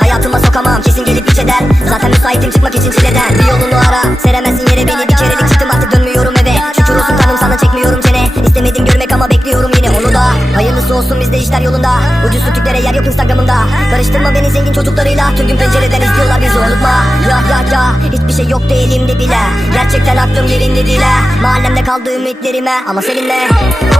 hayatıma sokamam Kesin gelip iç eder. Zaten müsaitim çıkmak için çileden. Bir yolunu ara Seremezsin yere beni. Bir kerelik çıktım artık dönmüyorum eve. Şükür olsun tanrım sana çekmiyorum çene. İstemedim görmek ama bekliyorum yine onu da. Hayırlısı olsun bizde işler yolunda. Ucuz sütüklere yer yok instagramında Karıştırma beni zengin çocuklarıyla. Tüm gün pencereden izliyorlar bizi unutma. Ya ya ya. Hiçbir şey yoktu elimde bile. Gerçekten aklım yerinde değil ha. Mahallemde kaldı ümitlerime Ama seninle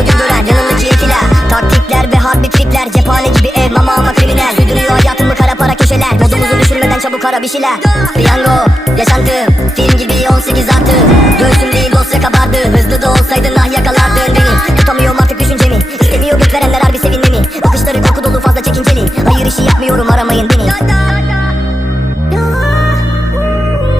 güldüren yanındaki etiler Taktikler ve harbi trikler Cephane gibi ev mama ama kriminal. Sürdürüyor hayatımı kara para köşeler. Modumuzu düşürmeden çabuk ara bir şeyler. Piyango yaşantım Film gibi 18 artı. Göğsüm değil dosya kabardı. Hızlı da olsaydın ah yakalardın beni. Tutamıyorum artık düşüncemi. İstemiyor göt verenler harbi sevinmemi. Bakışları korku dolu fazla çekinceli. Hayır işi yapmıyorum aramayın beni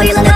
What are you